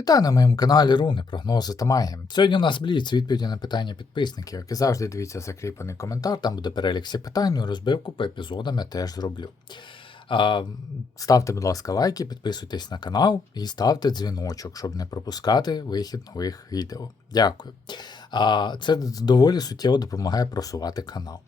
Вітаю на моєму каналі Руни, прогнози та магія. Сьогодні у нас бліц відповіді на питання підписників, як і завжди дивіться закріплений коментар, там буде перелік всіх питань, ну розбивку по епізодам я теж зроблю. А, ставте, будь ласка, лайки, підписуйтесь на канал і ставте дзвіночок, щоб не пропускати вихід нових відео. Дякую. А, це доволі суттєво допомагає просувати канал.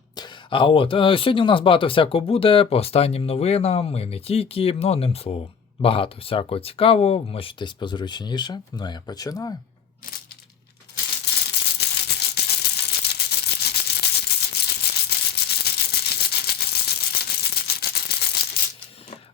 А от е, сьогодні у нас багато всякого буде по останнім новинам і не тільки, ну одним словом. Багато всякого цікавого, вмощитесь позручніше. Ну я починаю.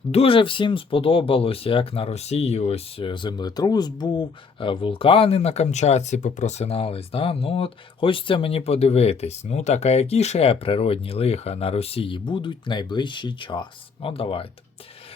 Дуже всім сподобалось, як на Росії ось е, землетрус був, е, вулкани на Камчатці попросинались. Да? Ну, от, Хочеться мені подивитись. Ну так а які ще природні лиха на Росії будуть в найближчий час? Ну давайте.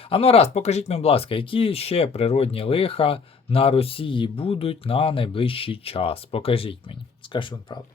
А ну раз, покажіть мені, будь ласка, які ще природні лиха на Росії будуть на найближчий час? Покажіть мені. Скажіть вам правду.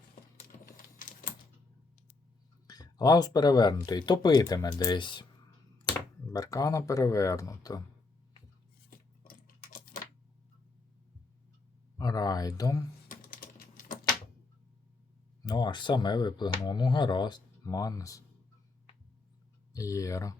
Лаус перевернутий. Топитиме десь. Беркана перевернута. Райдом. Ну, аж саме виплинуло. Ну, гаразд. Маннес. Єра.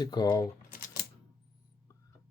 Цікаво.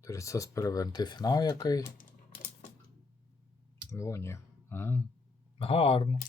Трицес перевернутий фінал який. Вуні. Гарно.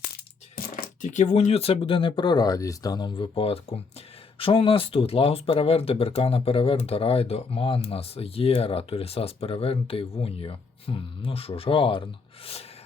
Тільки вуню це буде не про радість в даному випадку. Що у нас тут? Лагус перевернутий, Беркана перевернута, Райдо, Маннас, Єра, Турісас перевернутий, Вунью. Хм, Ну що ж, гарно.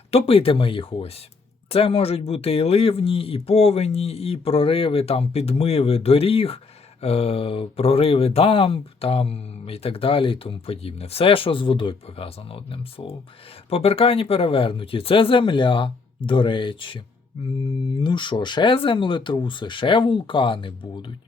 Топитиме їх ось. Це можуть бути і ливні, і повені, і прориви, там, підмиви доріг, прориви дамб там, і так далі, і тому подібне. Все, що з водою пов'язано, одним словом. По Беркані перевернуті. Це земля, до речі. Ну що, ще землетруси, ще вулкани будуть.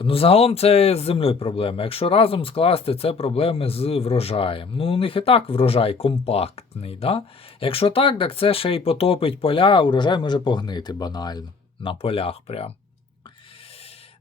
Ну, загалом це з землею проблеми. Якщо разом скласти, це проблеми з врожаєм. Ну, у них і так врожай компактний. Да? Якщо так, так це ще й потопить поля, а урожай може погнити банально. На полях прям.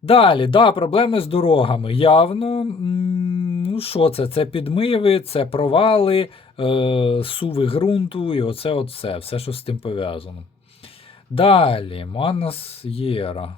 Далі, да, проблеми з дорогами. Явно, ну що це? Це підмиви, це провали, е, суви ґрунту і оце от все, що з тим пов'язано. Далі, Манас Єра.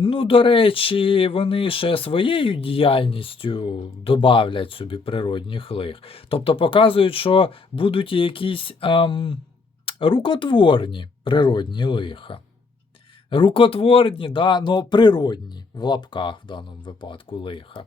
Ну, до речі, вони ще своєю діяльністю добавлять собі природних лих. Тобто показують, що будуть якісь ем, рукотворні природні лиха. Рукотворні, да, но природні в лапках в даному випадку лиха.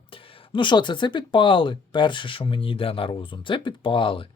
Ну що це? Це підпали. Перше, що мені йде на розум, це підпали.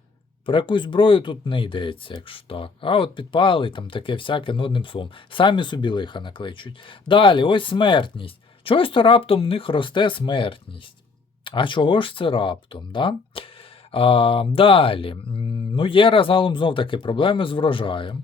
Про якусь зброю тут не йдеться, якщо так. А от підпали, там таке всяке, ну одним словом. Самі собі лиха накличуть. Далі, ось смертність. Чогось то раптом в них росте смертність. А чого ж це раптом? да? А, Далі. Ну, Єра загалом знов таки проблеми з врожаєм.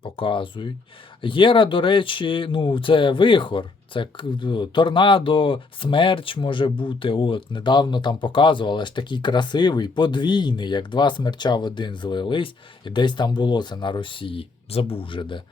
Показують. Єра, до речі, ну, це вихор. Це торнадо, смерч може бути. От, недавно там показували, аж такий красивий, подвійний, як два смерча в один злились, і десь там було це на Росії. Забув вже де.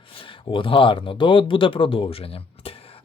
От, гарно. То от буде продовження.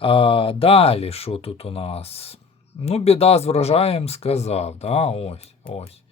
А, далі, що тут у нас? Ну, біда з врожаєм сказав. Да? Ось, ось.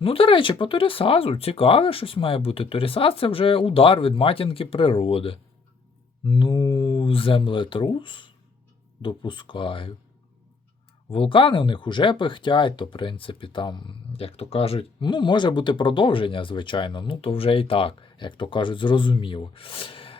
Ну, до речі, по Торісазу цікаве щось має бути. Торісаз це вже удар від матінки природи. Ну, землетрус допускаю. Вулкани у них уже пихтять, то, в принципі, там, як то кажуть, ну, може бути продовження, звичайно, ну, то вже і так, як то кажуть, зрозуміло.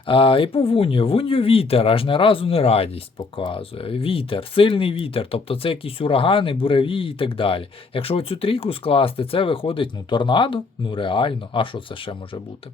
А, і по Вунію. Вунію вітер, аж не разу не радість показує. Вітер, сильний вітер, тобто це якісь урагани, буревії і так далі. Якщо цю трійку скласти, це виходить ну, торнадо, ну реально, а що це ще може бути?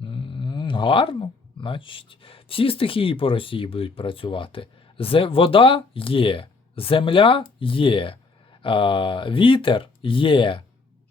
М, Гарно, значить. Всі стихії по Росії будуть працювати. Вода є, земля є, вітер є.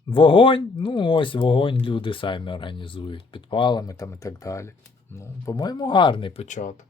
Вогонь, ну ось вогонь люди самі організують підпалами там і так далі. Ну, по-моєму, гарний початок.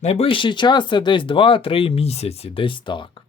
Найближчий час це десь 2-3 місяці, десь так.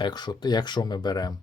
Якщо, якщо ми беремо.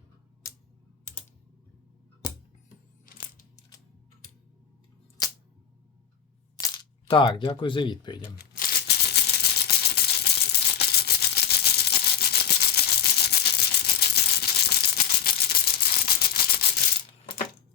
Так, дякую за відповіді.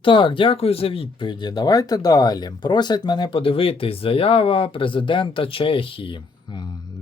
Так, дякую за відповіді. Давайте далі. Просять мене подивитись заява президента Чехії.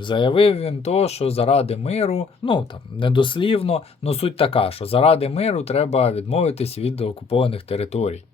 Заявив він то, що заради миру, ну там недослівно, але суть така, що заради миру треба відмовитись від окупованих територій.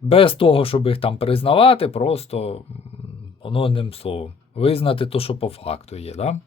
Без того, щоб їх там признавати, просто воно одним словом. Визнати то, що по факту є. Да?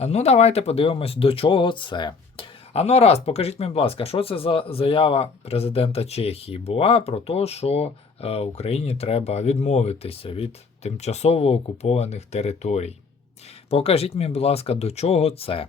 Ну, давайте подивимось, до чого це. А ну раз, покажіть мені, будь ласка, що це за заява президента Чехії була про те, що е, Україні треба відмовитися від тимчасово окупованих територій. Покажіть мені, будь ласка, до чого це.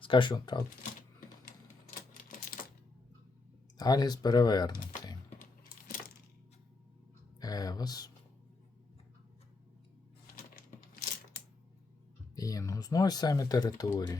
Скажу правду. Аліс перевернутий. Евас. Інгус. Ось самі території.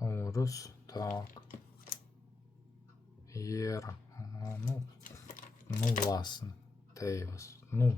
Орус, так. Єра. Ну, ну, власне. Тейвас. Ну.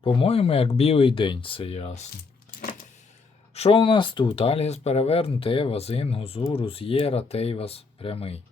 По-моєму, як білий день, це ясно. Що у нас тут? Аліс перевернутий, Евас, Інгус, Урус, Єра, Тейвас, прямий.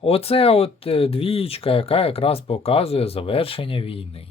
Оце от е, двієчка, яка якраз показує завершення війни.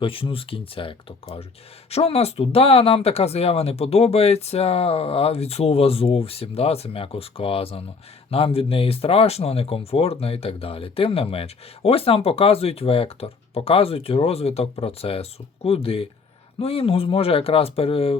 Почну з кінця, як то кажуть. Що у нас тут? Да, нам така заява не подобається, а від слова зовсім, да, це м'яко сказано. Нам від неї страшно, некомфортно і так далі. Тим не менш, ось нам показують вектор, показують розвиток процесу. Куди? Ну, Інгус може якраз пере,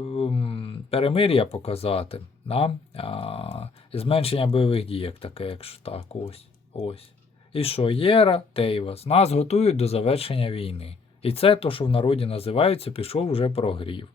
перемир'я показати. Да? А, зменшення бойових дій, як таке, якщо так, ось. ось. І що, Єра, Тейвас, нас готують до завершення війни. І це то, що в народі називається, пішов уже прогрів.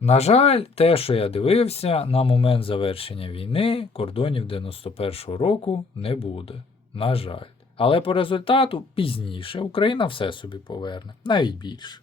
На жаль, те, що я дивився, на момент завершення війни кордонів 91-го року не буде. На жаль. Але по результату пізніше Україна все собі поверне, навіть більше.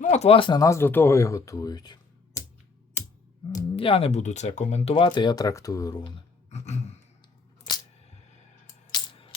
Ну, от, власне, нас до того і готують. Я не буду це коментувати, я трактую руни.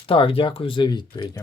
Так, дякую за відповіді.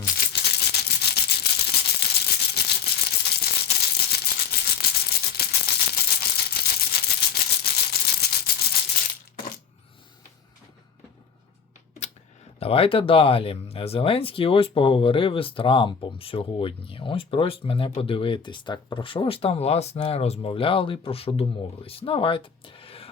Давайте далі. Зеленський ось поговорив із Трампом сьогодні. Ось просить мене подивитись. Так, про що ж там, власне, розмовляли, про що домовились? Давайте.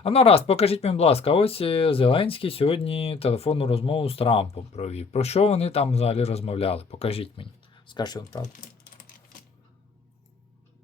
А ну раз, покажіть мені, будь ласка, ось е, Зеленський сьогодні телефонну розмову з Трампом провів. Про що вони там взагалі розмовляли? Покажіть мені. Скажіть вам правду.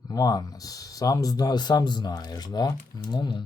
Манос, сам, сам знаєш, да? Ну-ну.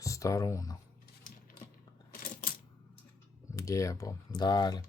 Старуна. Гебо. Далі.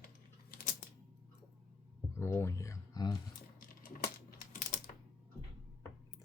Вуньє. Угу.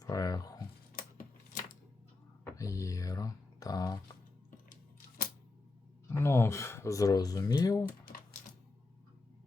Феху. Єра. Так. Ну, зрозумів.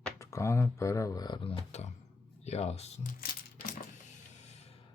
Ткана перевернута. Ясно.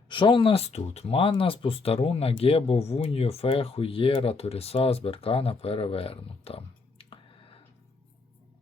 Що в нас тут? Манна, Пустаруна, Гебо, Вуньо, Феху, Єра, Турісас, Беркана перевернута.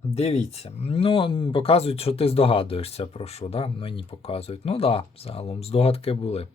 Дивіться, ну, показують, що ти здогадуєшся про що, да? Мені показують. Ну так, да, загалом здогадки були.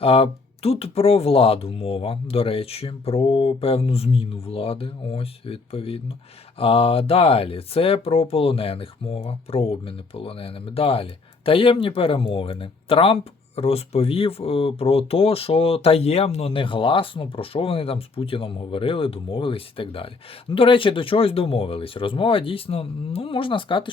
А, тут про владу мова, до речі, про певну зміну влади, ось, відповідно. А далі, це про полонених мова, про обміни полоненими. Далі, таємні перемовини. Трамп розповів е, про те, що таємно, негласно, про що вони там з Путіном говорили, домовились і так далі. Ну, до речі, до чогось домовились. Розмова дійсно, ну, можна сказати,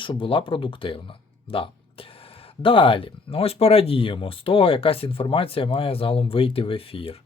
що була продуктивна. Да. Далі, ось порадіємо. З того якась інформація має загалом вийти в ефір.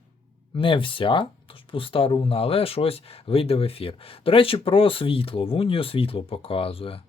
Не вся, пуста руна, але щось вийде в ефір. До речі, про світло. Вуньо світло показує.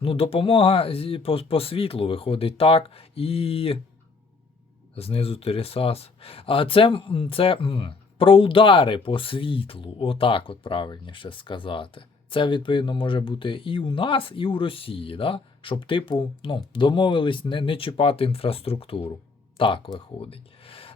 Ну, допомога по, по світлу виходить так. І. Знизу Тересас. А це, це м, про удари по світлу. Отак, от правильніше сказати. Це, відповідно, може бути і у нас, і у Росії, да? щоб, типу, ну, домовились не, не чіпати інфраструктуру. Так виходить.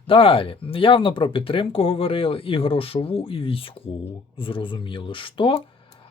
Далі, явно про підтримку говорили і грошову, і військову. Зрозуміло, що.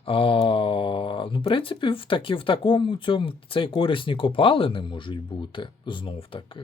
А, ну, в принципі, в, такі, в такому цьому цей корисні копалини можуть бути знов таки.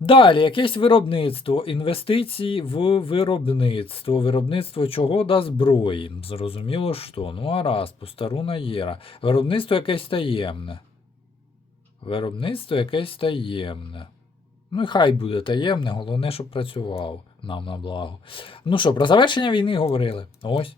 Далі, якесь виробництво, інвестиції в виробництво. Виробництво чого да зброї. Зрозуміло, що. Ну, а раз, постаруна єра. Виробництво якесь таємне. Виробництво якесь таємне. Ну і хай буде таємне, головне, щоб працював нам на благо. Ну що, про завершення війни говорили. Ось.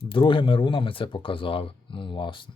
Другими рунами це показали. Ну, власне.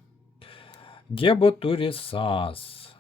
Геботурісас.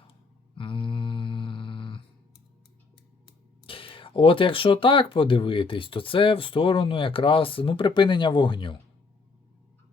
М. От якщо так подивитись, то це в сторону якраз ну, припинення вогню.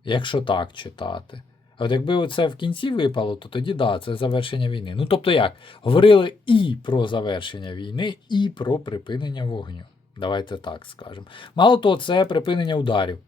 Якщо так читати. От якби оце в кінці випало, то тоді да, це завершення війни. Ну тобто як? Говорили і про завершення війни, і про припинення вогню. Давайте так скажемо. Мало того, це припинення ударів.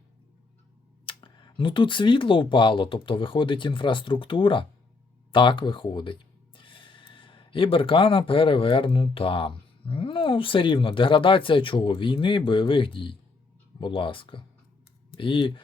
Ну тут світло впало, тобто виходить інфраструктура. Так виходить. І беркана перевернута. Ну, все рівно, деградація чого? Війни, бойових дій. Будь ласка. І, е,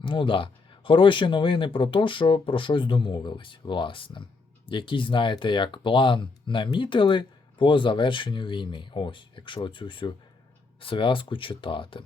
ну да. Хороші новини про те, що про щось домовились, власне. Якийсь, знаєте, як план намітили по завершенню війни. Ось, якщо цю всю зв'язку читати.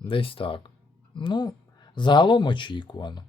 Десь так. Ну, загалом очікувано.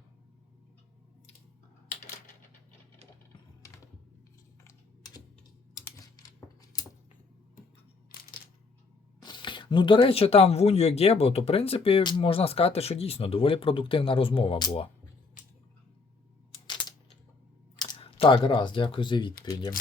Ну, до речі, там в Уньо Гебо, то, в принципі, можна сказати, що дійсно доволі продуктивна розмова була. Так, раз, дякую за відповіді.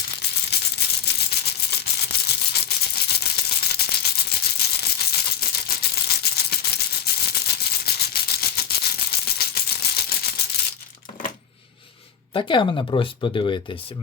Таке мене просять подивитись.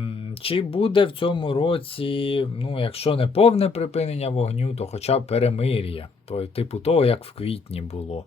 Чи буде в цьому році, ну, якщо не повне припинення вогню, то хоча б перемир'я. Типу того, як в квітні було.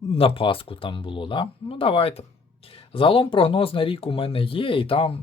На Пасху там було, да? Ну, давайте. Загалом прогноз на рік у мене є, і там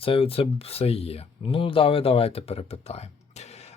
це, це все є. Ну, давай, давайте перепитаємо.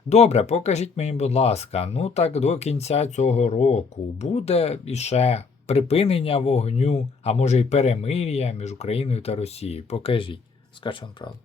Добре, покажіть мені, будь ласка, ну так до кінця цього року буде іще припинення вогню, а може й перемир'я між Україною та Росією. Покажіть. Скажіть вам правду.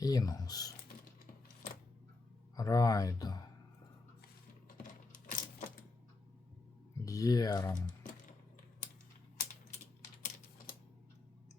Інгус. Райдо. Єрам.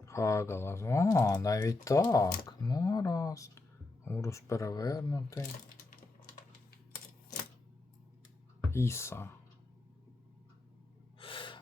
Хагалас. А, навіть так. Ну, раз. Урус перевернутий. Іса.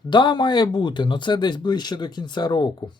Да, має бути, але це десь ближче до кінця року.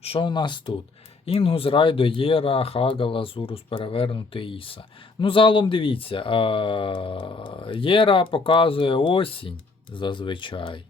Що у нас тут? Інгус, Райдо, Єра, Хагала, Зурус, перевернутий Іса. Ну, загалом дивіться. Єра показує осінь зазвичай.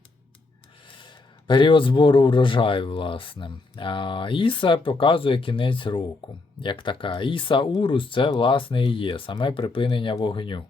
Період збору врожаю, власне. А Іса показує кінець року. Як така. Іса Урус це, власне, і є саме припинення вогню.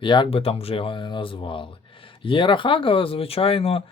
Як би там вже його не назвали. Єрахагава, звичайно,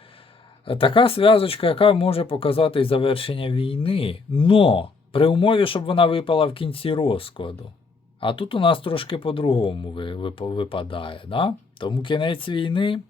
така зв'язочка, яка може показати завершення війни. Но при умові, щоб вона випала в кінці розкладу. А тут у нас трошки по-другому випадає. Да? Тому кінець війни.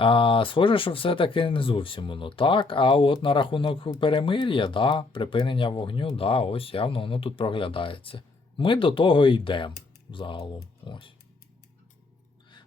А, Схоже, що все-таки не зовсім воно так. А от на рахунок перемир'я, да, припинення вогню, да, ось явно воно тут проглядається. Ми до того йдемо загалом. Ось.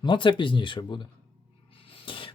Ну, це пізніше буде.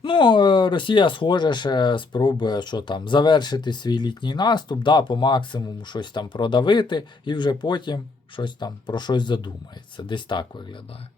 Ну, е, Росія, схоже, ще спробує що там, завершити свій літній наступ, да, по максимуму щось там продавити, і вже потім щось там про щось задумається. Десь так виглядає.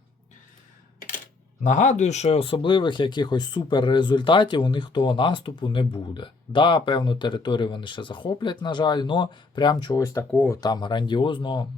Нагадую, що особливих якихось суперрезультатів у них того наступу не буде. Да, певну територію вони ще захоплять, на жаль, але прям чогось такого там грандіозного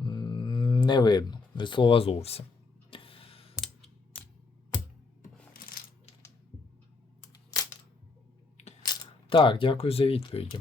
не видно. Від слова зовсім. Так, дякую за відповіді.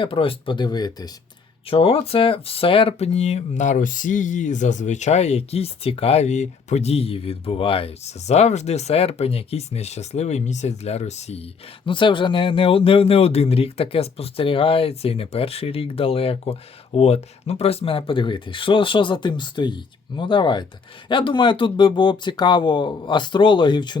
Таке просить подивитись. Чого це в серпні на Росії зазвичай якісь цікаві події відбуваються? Завжди серпень якийсь нещасливий місяць для Росії. Ну це вже не, не, не, не один рік таке спостерігається, і не перший рік далеко. От. Ну просить мене подивитись, що, що за тим стоїть. Ну давайте. Я думаю, тут би було б цікаво астрологів чи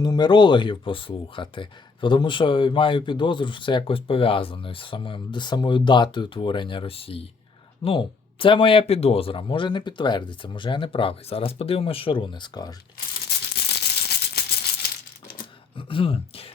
нумерологів послухати. Тому що маю підозру, що це якось пов'язано з самою, самою датою творення Росії. Ну, це моя підозра. Може не підтвердиться, може я не правий. Зараз подивимось, що руни скажуть.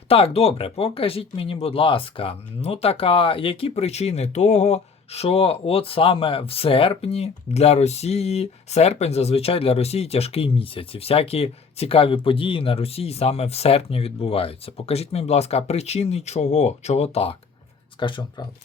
Так, добре, покажіть мені, будь ласка, ну така, які причини того, що от саме в серпні для Росії, серпень зазвичай для Росії тяжкий місяць. І всякі цікаві події на Росії саме в серпні відбуваються. Покажіть мені, будь ласка, причини чого? Чого так? Скажіть вам правду.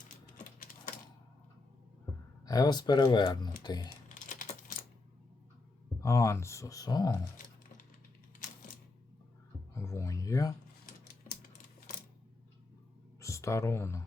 Еос перевернутий. Ансус. О. Вунья. Старуна.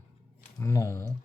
Ну.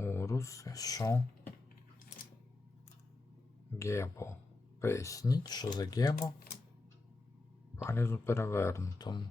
Урус. Що? Гебо. Поясніть, що за гебо? Палізу перевернутому.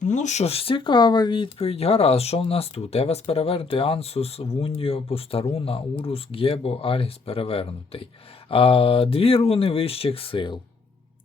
Ну що ж, цікава відповідь. Гаразд, що в нас тут? Евас перевернутий, Ансус, Вуньо, Пустаруна, Урус, Гебо, Альгіс перевернутий. А, Дві руни вищих сил.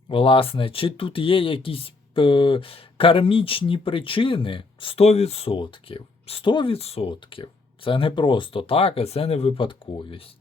Власне, чи тут є якісь е, кармічні причини? 100%. 100%. Це не просто так, а це не випадковість.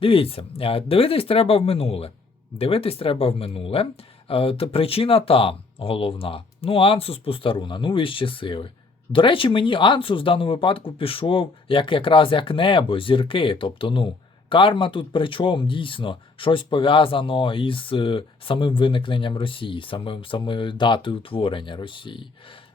Дивіться, е, дивитись треба в минуле. Дивитись треба в минуле. Е, Причина там головна. Ну, Ансус Пустаруна, ну вищі сили. До речі, мені Ансус в даному випадку пішов як якраз як небо, зірки. Тобто, ну, карма тут причому дійсно щось пов'язано із е, самим виникненням Росії, самим, самою датою утворення Росії.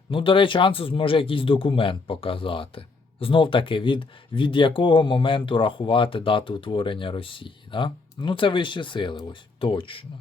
Ну, до речі, Ансус може якийсь документ показати. Знов таки, від від якого моменту рахувати дату утворення Росії. Да? Ну, це вищі сили, ось, точно.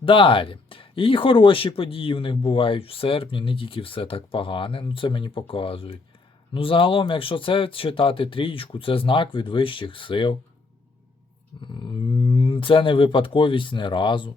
Далі. І хороші події в них бувають в серпні, не тільки все так погане, ну це мені показують. Ну, загалом, якщо це читати трієчку, це знак від вищих сил. Це не випадковість не разу.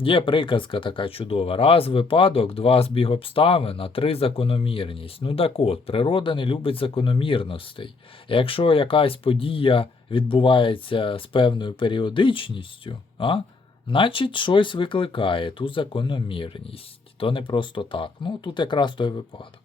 Є приказка така чудова. Раз випадок, два збіг обставин, а три закономірність. Ну так от, природа не любить закономірностей. Якщо якась подія відбувається з певною періодичністю, а, значить щось викликає ту закономірність. То не просто так. Ну, тут якраз той випадок.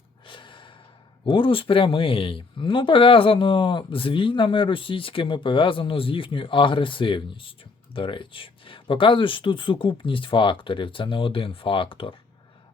Урус прямий. Ну, пов'язано з війнами російськими, пов'язано з їхньою агресивністю, до речі. Показує, що тут сукупність факторів, це не один фактор.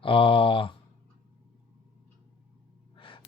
А...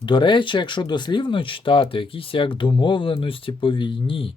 До речі, якщо дослівно читати, якісь як домовленості по війні.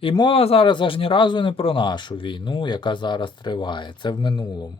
І мова зараз аж ні разу не про нашу війну, яка зараз триває. Це в минулому.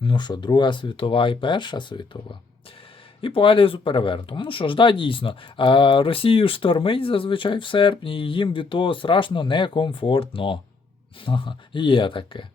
Ну що, Друга світова і Перша світова. І по Алізу перевернуто. Ну що ж, да, дійсно. Росію штормить зазвичай в серпні, і їм від того страшно некомфортно. Є таке.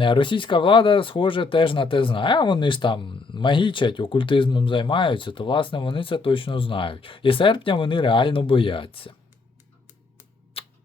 Е, Російська влада, схоже, теж на те знає. Вони ж там магічать, окультизмом займаються, то, власне, вони це точно знають. І серпня вони реально бояться.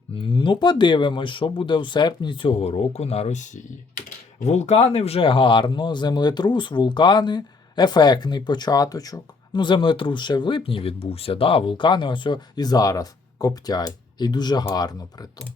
Ну, подивимось, що буде в серпні цього року на Росії. Вулкани вже гарно, землетрус, вулкани, ефектний початочок. Ну, землетрус ще в липні відбувся, да, вулкани ось і зараз коптять. І дуже гарно при тому.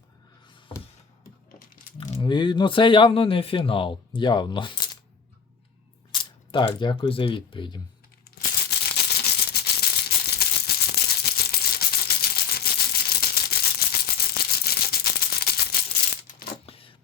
І, ну, це явно не фінал. Явно. Так, дякую за відповіді.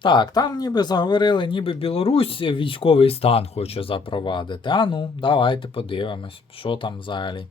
Так, там ніби заговорили, ніби Білорусь військовий стан хоче запровадити. А ну, давайте подивимось, що там взагалі.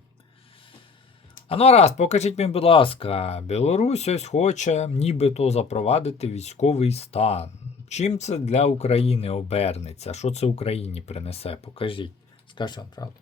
А ну раз, покажіть мені, будь ласка, Білорусь ось хоче нібито запровадити військовий стан. Чим це для України обернеться? Що це Україні принесе? Покажіть. Скажіть вам правду.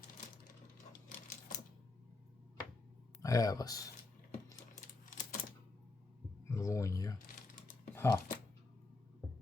Евас. Вунья. Ха.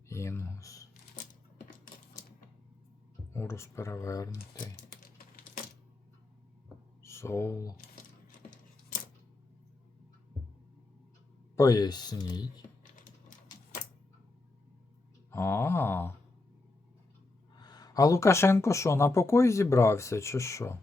Інгус. Урус перевернутий. Соул. Поясніть. А. А Лукашенко що, на покой зібрався, чи що?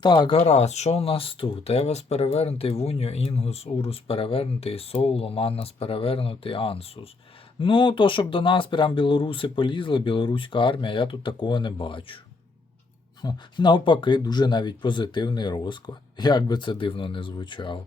Так, гаразд, що у нас тут? Евас перевернутий, Вуньо, Інгус, Урус перевернутий, Соуло, Маннас перевернутий, Ансус. Ну, то, щоб до нас прям білоруси полізли, білоруська армія, я тут такого не бачу. Навпаки, дуже навіть позитивний розклад. Як би це дивно не звучало.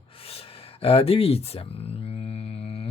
Е, дивіться.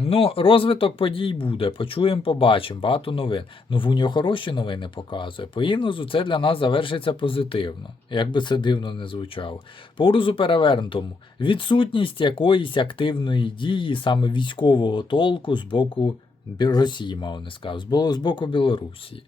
Ну, розвиток подій буде. Почуємо, побачимо, багато новин. Ну, нього хороші новини показує. По інозу це для нас завершиться позитивно, як би це дивно не звучало. По урозу перевернутому. Відсутність якоїсь активної дії, саме військового толку з боку Росії, мав не сказав, з боку Білорусі.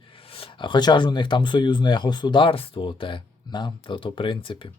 Хоча ж у них там союзне государство, те, на, то, в принципі.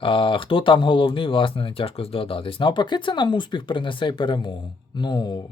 А, хто там головний, власне, не тяжко здогадатись. Навпаки, це нам успіх принесе і перемогу. Ну.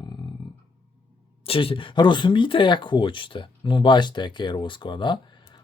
Чи розумійте, як хочете. Ну, бачите, який розклад, да?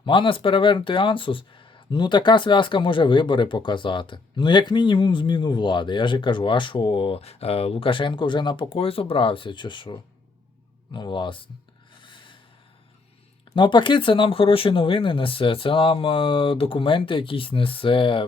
Манас перевернутий Ансус. Ну, така зв'язка може вибори показати. Ну, як мінімум, зміну влади. Я ж кажу, а що, е, Лукашенко вже на покої зобрався, чи що? Ну, власне. Навпаки, це нам хороші новини несе, це нам е, документи якісь несе,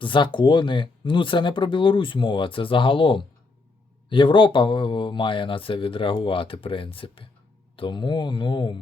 закони. Ну, це не про Білорусь мова, це загалом. Європа е, має на це відреагувати, в принципі. Тому, ну.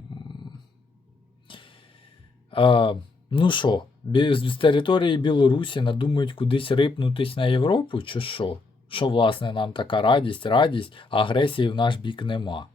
А, ну що, з території Білорусі надумають кудись рипнутись на Європу, чи що? Що, власне, нам така радість, радість, агресії в наш бік нема.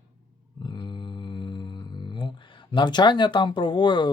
Навчання там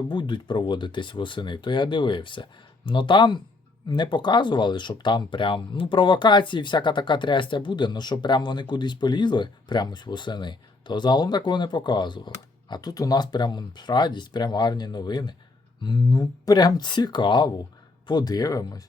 будуть проводитись восени, то я дивився. Ну там не показували, щоб там прям. Ну, провокації, всяка така трястя буде, ну щоб прям вони кудись полізли, прямо ось восени, то загалом такого не показували. А тут у нас прям радість, прям гарні новини. Ну, прям цікаво. Подивимось.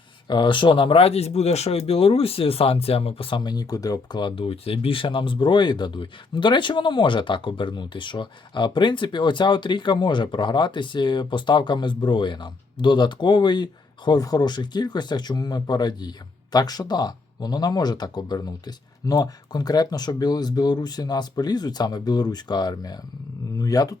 Е, Що, нам радість буде, що і Білорусі санкціями по саме нікуди обкладуть, і більше нам зброї дадуть. Ну, до речі, воно може так обернутися, що, е, в принципі, оця трійка може програтися поставками зброї нам. Додаткової, хо- в хороших кількостях, чому ми порадіємо. Так що да, воно не може так обернутись. Но конкретно, що з Білорусі нас полізуть, саме білоруська армія, ну я тут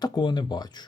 такого не бачу.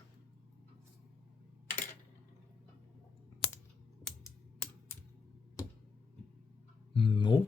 Ну,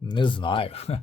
не знаю.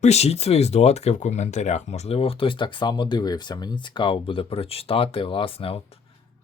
Пишіть свої здогадки в коментарях. Можливо, хтось так само дивився. Мені цікаво буде прочитати, власне, от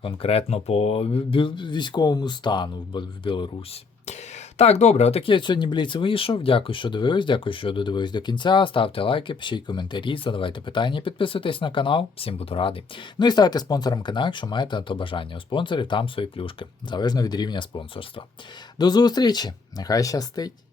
конкретно по військовому стану в Білорусі. Так, добре, отакий от сьогодні Бліц вийшов. Дякую, що дивились, дякую, що додивились до кінця. Ставте лайки, пишіть коментарі, задавайте питання, підписуйтесь на канал, всім буду радий. Ну і ставте спонсором каналу, якщо маєте на то бажання. У спонсорів там свої плюшки, залежно від рівня спонсорства. До зустрічі! Нехай щастить!